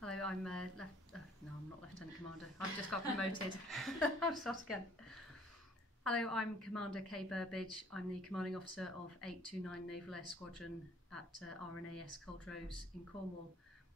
Hello, I'm uh, left. Uh, no, I'm not Lieutenant Commander. I've just got promoted. I'll start again. Hello, I'm Commander Kay Burbidge. I'm the commanding officer of 829 Naval Air Squadron at uh, RNAS Culdrose in Cornwall.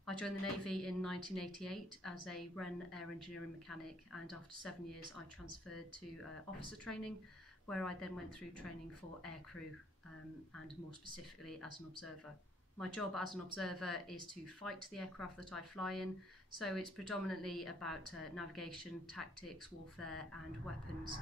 I joined the Navy in 1988 as a Wren air engineering mechanic, and after seven years, I transferred to uh, officer training, where I then went through training for aircrew um, and more specifically as an observer. My job as an observer is to fight the aircraft that I fly in, so it's predominantly about uh, navigation, tactics, warfare, and weapons.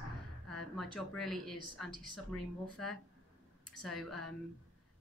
Uh, my job really is anti submarine warfare, so um,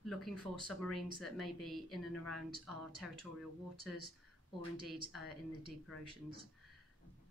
looking for submarines that may be in and around our territorial waters or indeed uh, in the deeper oceans.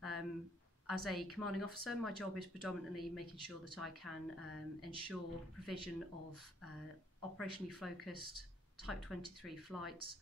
Um, as a commanding officer, my job is predominantly making sure that I can um, ensure provision of uh, operationally focused Type 23 flights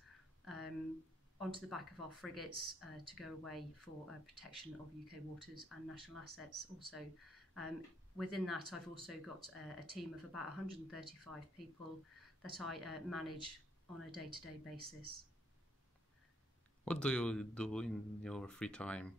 um, onto the back of our frigates uh, to go away for uh, protection of UK waters and national assets. Also, um, within that, I've also got a, a, team of about 135 people that I uh, manage on a day to day basis. What do you do in your free time?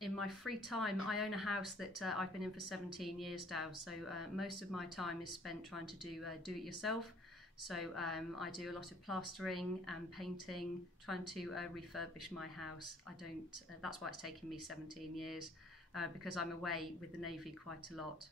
In my free time, I own a house that uh, I've been in for 17 years now, so uh, most of my time is spent trying to do uh, do it yourself. So um, I do a lot of plastering and painting, trying to uh, refurbish my house. I don't. Uh, that's why it's taken me 17 years uh, because I'm away with the navy quite a lot.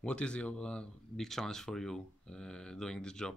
What is your uh, big challenge for you uh, doing this job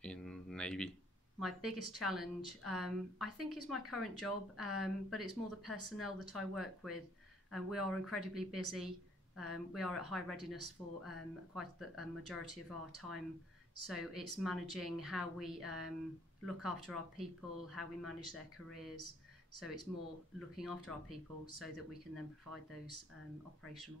in navy? My biggest challenge, um, I think, is my current job, um, but it's more the personnel that I work with. And we are incredibly busy. Um, we are at high readiness for um, quite a majority of our time so it's managing how we um, look after our people, how we manage their careers. So it's more looking after our people so that we can then provide those um, operational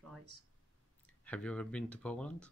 flights. Have you ever been to Poland?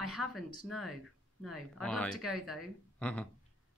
I haven't, no. No. I'd Why? love to go though. Uh-huh.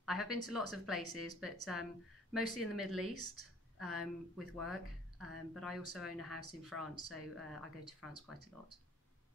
I have been to lots of places, but um, mostly in the Middle East um, with work. Um, but I also own a house in France, so uh, I go to France quite a lot.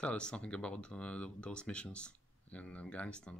Tell us something about uh, those missions in Afghanistan?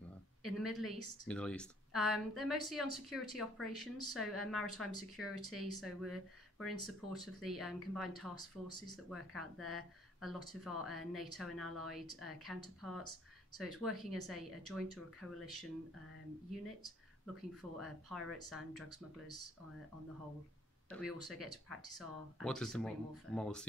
In, in the Middle East. Middle East. Um, they're mostly on security operations, so uh, maritime security. So we're we're in support of the um, combined task forces that work out there. A lot of our uh, NATO and allied uh, counterparts. So it's working as a, a joint or a coalition um, unit, looking for uh, pirates and drug smugglers uh, on the whole. But we also get to practice our. What is the mo- most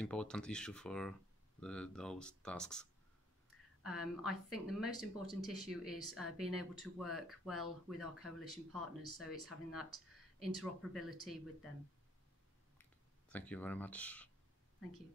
important issue for the, those tasks? Um, I think the most important issue is uh, being able to work well with our coalition partners. So it's having that interoperability with them. Thank you very much. Thank you.